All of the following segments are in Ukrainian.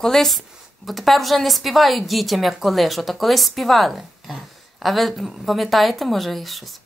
колись, бо тепер вже не співають дітям, як колись, от, а колись співали. Так. А ви пам'ятаєте, може, щось?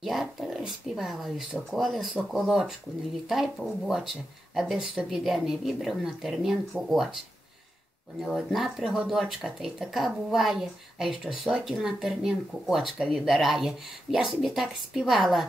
Я співала і соколи, соколочку, не літай по обоче, аби собі де не вібрав на тернинку очі. Бо не одна пригодочка, та й така буває, а й що сокіл на тернинку очка вибирає. Я собі так співала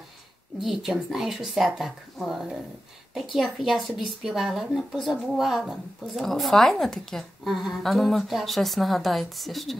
дітям, знаєш, усе так. О, е, таких я собі співала, ну позабувала, О, файне таке. Ага, А ну, ми так. щось нагадаєтеся ще.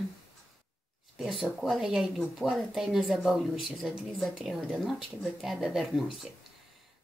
Спи соколи, я йду в поле та й не забавлюся. За дві, за три годиночки до тебе вернуся.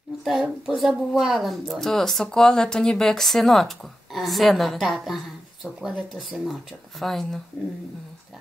Ну, та позабувала, доню. То соколи, то ніби як синочку. Ага, Синові. Так, ага. Соколи то синочок. Файно. Мгм, Так.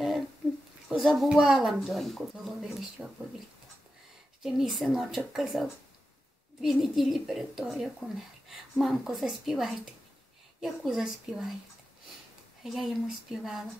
Е, позабувала, доньку, голови що повілітав. Ще мій синочок казав дві неділі перед того, як умер. Мамко, заспівайте мені. Яку заспіваєте? А я йому співала.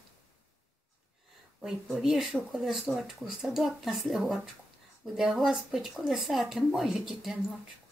Ой, повішу колесочку, садок на сливочку. Буде Господь колесати мою дітиночку.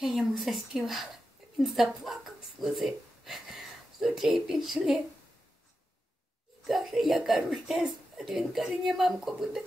Я йому заспівала. Він заплакав, сльози. З очей пішли. І каже, я кажу, ще спати. Він каже, ні, мамко буде.